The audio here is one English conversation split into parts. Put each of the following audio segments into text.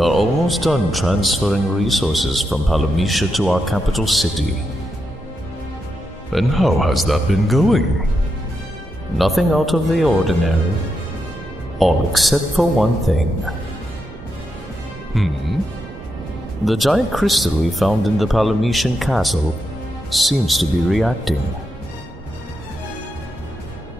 are almost done transferring resources from Palamecia to our capital city. And how has that been going? Nothing out of the ordinary. All except for one thing. Hmm? The giant crystal we found in the Palamecian castle seems to be reacting.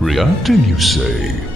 Reacting, you say?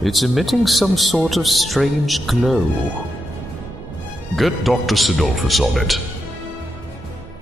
It's emitting some sort of strange glow. Get Dr. Cidolfus on it.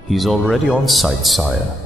He's already on site, sire.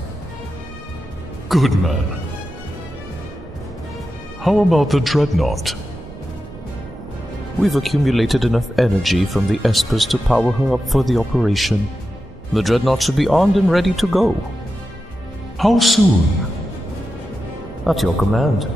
Good man. How about the Dreadnought? We've accumulated enough energy from the Espers to power her up for the operation. The Dreadnought should be armed and ready to go. How soon? At your command.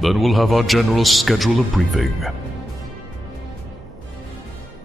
Then we'll have our general schedule a briefing.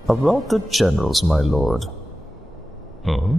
About the generals, my lord. Huh?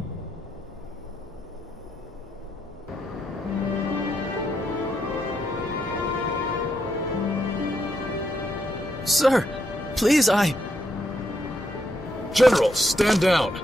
Sir, please, I. General, stand down.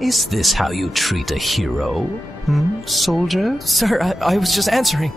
Is this how you treat a hero? Hmm, soldier? Sir, I, I was just answering.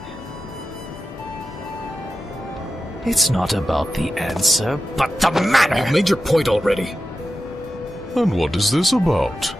It's not about the answer, but the manner! You've made your point already. And what is this about?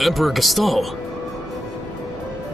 Emperor Gestahl.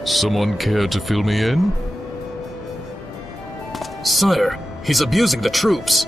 Someone care to fill me in? Sire, he's abusing the troops.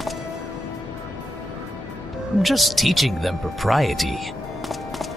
I'm just teaching them propriety.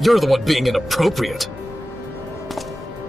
You're the one being inappropriate.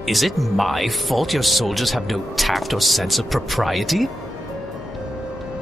Is it my fault your soldiers have no tact or sense of propriety?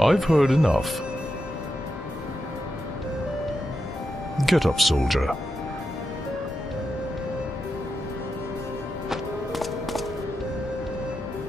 I've heard enough. Get up, soldier.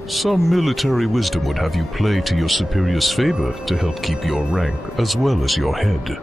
Some military wisdom would have you play to your superior's favor to help keep your rank as well as your head.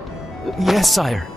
Yes, sire.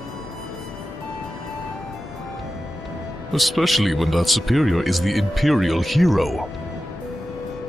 Especially when that superior is the Imperial hero.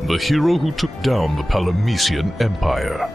The hero who took down the Palamecian Empire.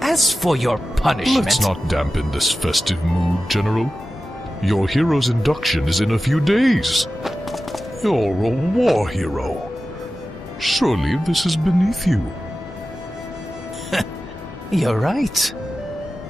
As for your punishment. Let's not dampen this festive mood, General. Your hero's induction is in a few days. You're a war hero. Surely this is beneath you. You're right.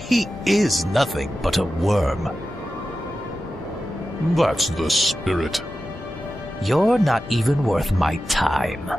He is nothing but a worm. That's the spirit. You're not even worth my time.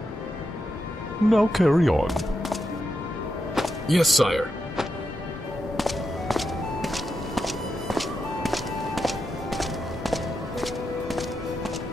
Now carry on. Yes, sire.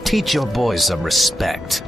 Teach your boys some respect.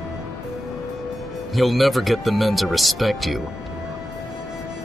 You'll never get the men to respect you.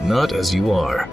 Not as you are.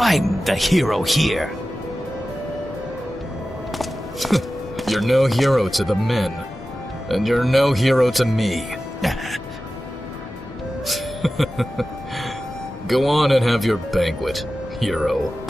I'm the hero here. You're no hero to the men, and you're no hero to me. Go on and have your banquet, hero.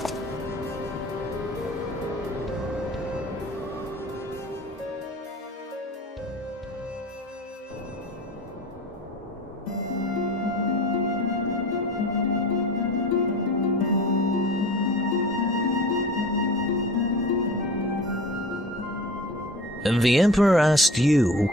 The Emperor asked you.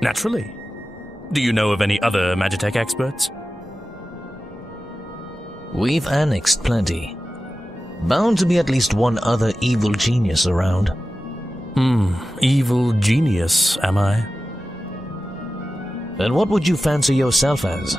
Naturally. Do you know of any other Magitek experts? We've annexed plenty. Bound to be at least one other evil genius around. Hmm, evil genius, am I? And what would you fancy yourself as?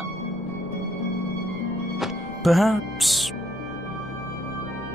Perhaps.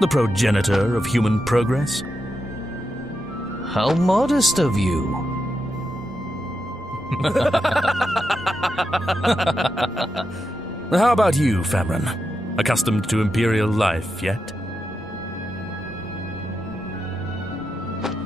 The progenitor of human progress? How modest of you. How about you, Famran? Accustomed to Imperial life yet?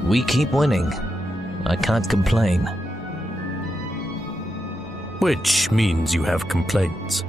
We keep winning. I can't complain. Which means you have complaints.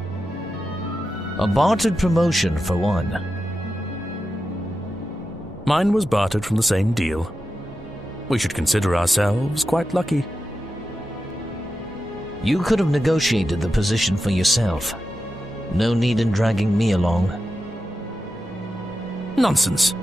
A bartered promotion, for one. Mine was bartered from the same deal. We should consider ourselves quite lucky. You could have negotiated the position for yourself. No need in dragging me along. Nonsense.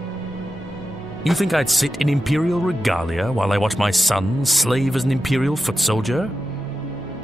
You think I'd sit in Imperial regalia while I watch my son slave as an Imperial foot soldier?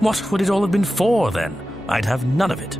What would it all have been for, then? I'd have none of it.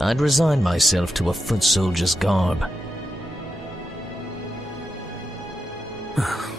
I'd resign myself to a foot soldier's garb.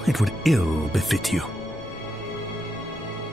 It would ill befit you.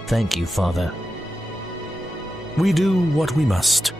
Thank you, Father. We do what we must.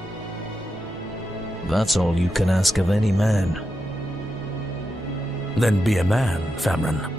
That's all you can ask of any man. Then be a man, Famran.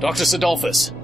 Dr. Cidolfus.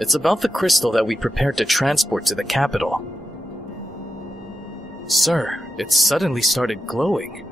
It's about the crystal that we prepared to transport to the capital. Sir, it suddenly started glowing.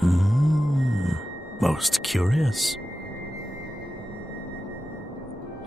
Hmm. Most curious.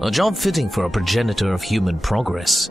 A job fitting for a progenitor of human progress.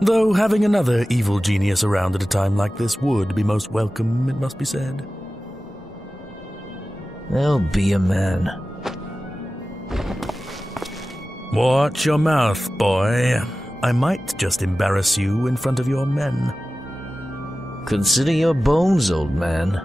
Though having another evil genius around at a time like this would be most welcome, it must be said. I'll be a man. Watch your mouth, boy. I might just embarrass you in front of your men. Consider your bones, old man.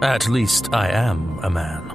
At least I am a man.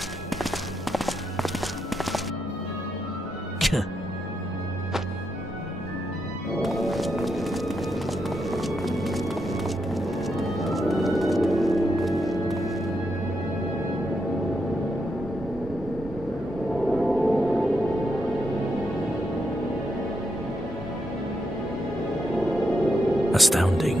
Astounding.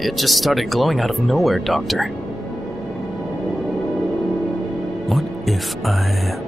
It just started glowing out of nowhere, Doctor. What if I.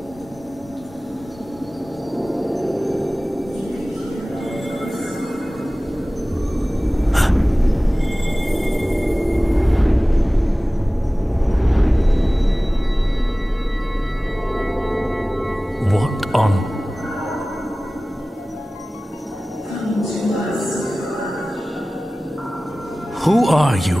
Who are you?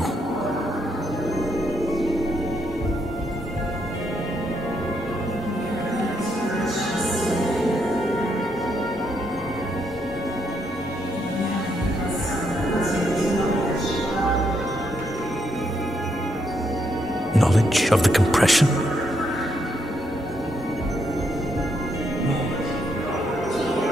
Knowledge of the compression?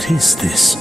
What is this?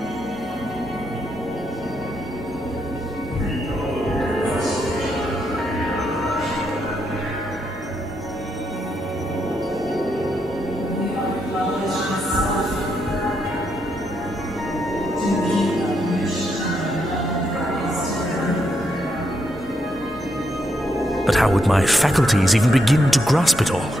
But how would my faculties even begin to grasp it all?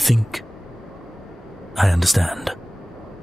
Think I understand.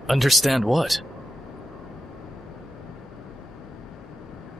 Understand what?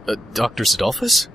Uh, Dr. Cidolfus?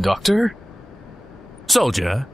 Doctor? Soldier,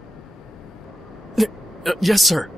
Uh, yes, sir.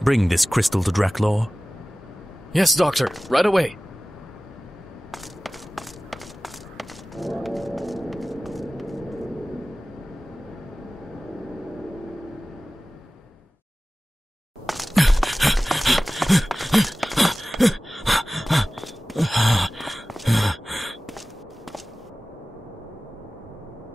bring this crystal to Draklor. Yes, Doctor. Right away.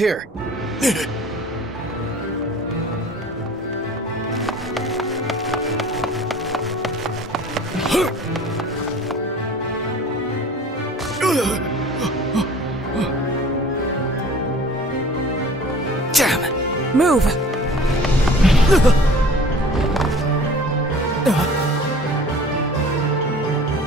Here! Damn it! Move!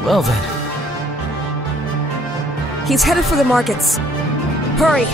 Well then, He's headed for the markets. Hurry!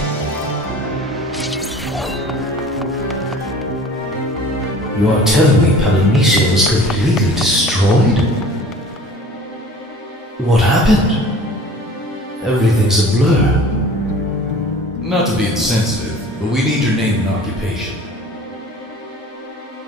You are telling me Palamecia was completely destroyed? What happened? Everything's a blur. Not to be insensitive, but we need your name and occupation.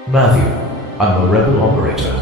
Matthew, I'm a rebel operator.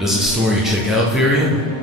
Does the story check out, Virion?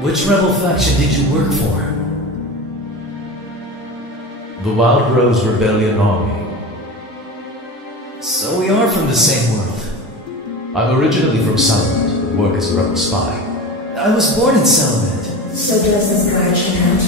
Which rebel faction did you work for? The Wild Rose Rebellion Army. So we are from the same world. I'm originally from Salamand, but work as a rebel spy. I was born in Salamand. So does this guy chant?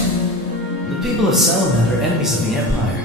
The people of Salamand are enemies of the Empire.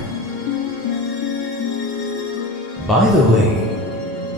By the way,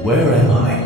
where am I?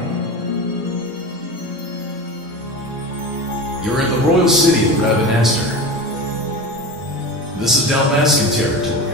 You're in the royal city of Rabanastre. This is Dalmascan territory.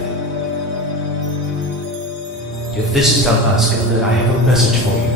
If this is Dalmasca, then I have a message for you.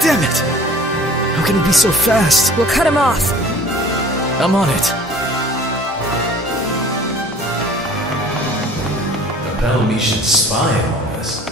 damn it! How can he be so fast? We'll cut him off. I'm on it. A Palamecian spy among us.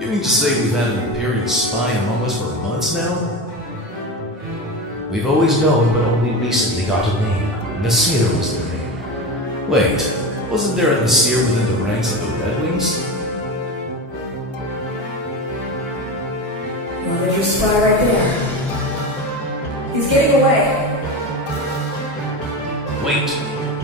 You mean to say we've had an Imperial spy among us for months now? We've always known, but only recently got a name. Nasir was their name. Wait, wasn't there a Nasir within the ranks of the Red Wings? Well, there's your spy right there. He's getting away. Wait,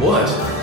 what?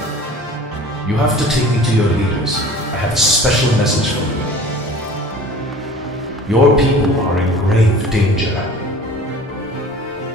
You have to take me to your leaders. I have a special message for you. Your people are in grave danger.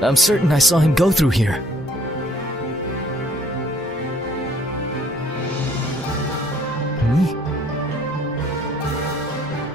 I'm certain I saw him go through here. Hmm?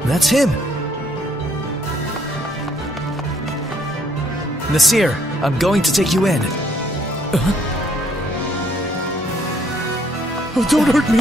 That's him! Nasir, I'm going to take you in. Uh-huh. Oh, don't hurt me!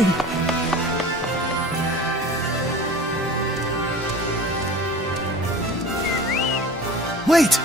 Wait!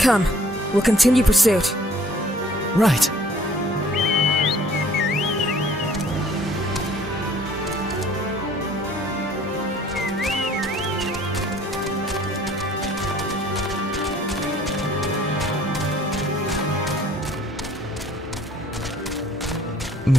Come, we'll continue pursuit. Right.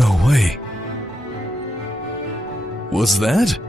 No way. Was that?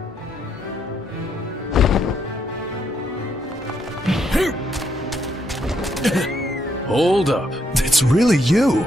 Hold up. It's really you.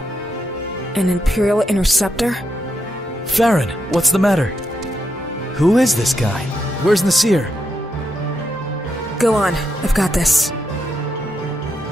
An Imperial Interceptor? Farron, what's the matter? Who is this guy? Where's Nasir? Go on, I've got this.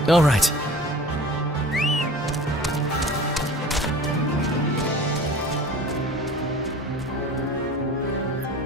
All right.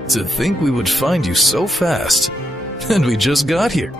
To think we would find you so fast. And we just got here.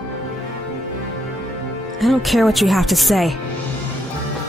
I don't care what you have to say.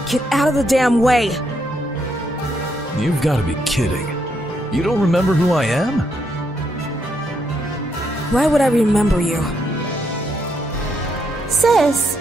Get out of the damn way! You've got to be kidding. You don't remember who I am? Why would I remember you? Sis!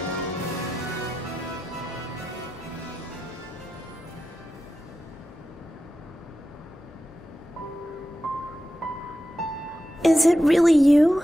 Is it really you?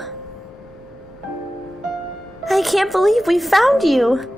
I can't believe we found you!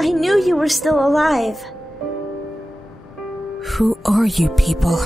I knew you were still alive. Who are you people?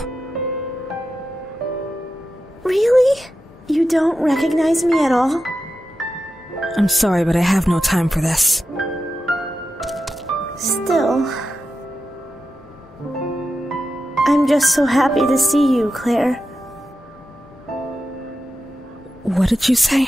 Really? You don't recognize me at all? I'm sorry, but I have no time for this. Still. I'm just so happy to see you, Claire. What did you say?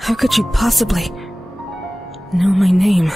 How could you possibly know my name?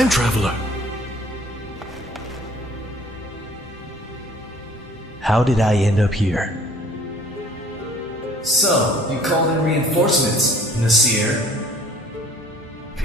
Time traveler! How did I end up here? So, you called in reinforcements, Nasir?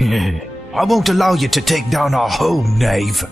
I won't allow you to take down our home, knave.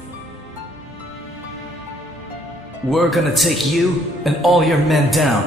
We're gonna take you and all your men down.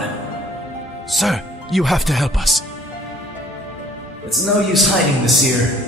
Sir, you have to help us. It's no use hiding, Nasir.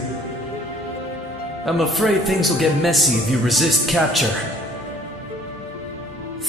I'm afraid things will get messy if you resist capture.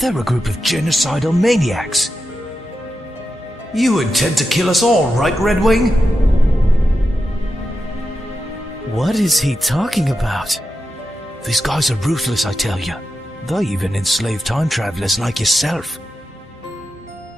They're a group of genocidal maniacs. You intend to kill us all, right, Redwing? What is he talking about? These guys are ruthless, I tell you. They even enslave time travelers like yourself.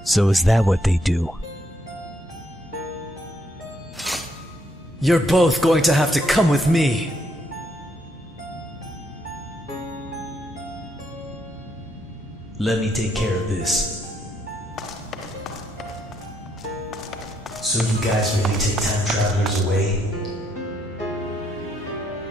So is that what they do? You're both going to have to come with me. Let me take care of this. So you guys really take time travelers away?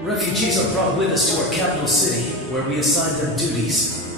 Refugees are brought with us to our capital city, where we assign them duties.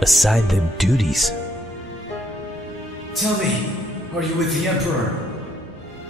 Assign them duties? Tell me, are you with the Emperor?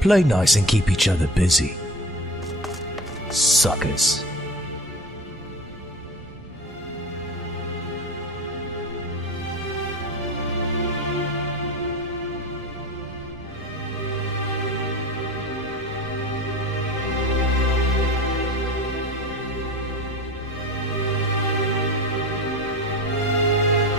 Play nice and keep each other busy. Suckers.